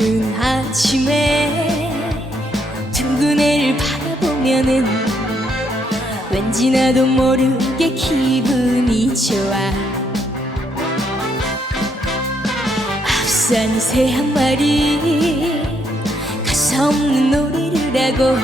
이른 아침에 둥근 해를 바라보면은 왠지 나도 모르게 기분이 좋아. 앞산 새한 마리 가사 없는 노래를 하고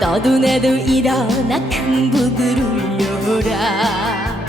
너도 나도 일어나 큰 북을 울려라.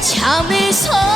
잠에서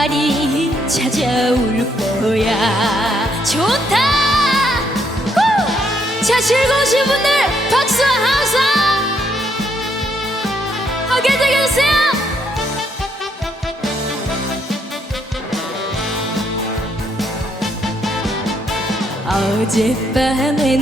날이 찾아올 거야. 좋다! 후! 자 즐거우신 분들 박수 항상 하게 되겠어요? 어젯밤에는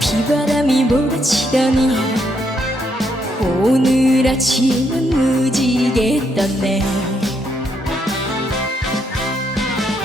비바람이 몰아치더니 오늘 아침은 무지개 떴네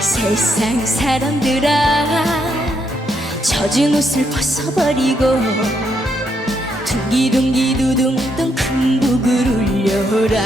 세상 사람들아 젖은 옷을 벗어버리고 둥기둥기 두둥둥 큰 북을 울려라.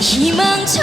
희망찬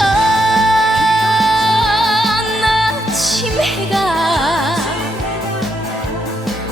아침 해가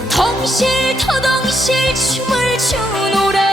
덩실 터덩실 춤을 추노라.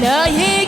광명의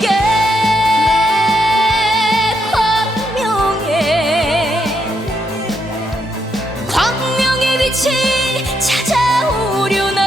빛이 찾아오려나?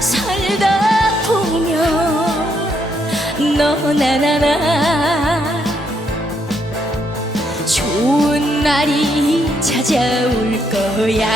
살다 보면 너나 나나? 좋은 날이 찾아올 거야.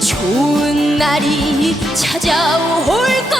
좋은 날이 찾아올 거야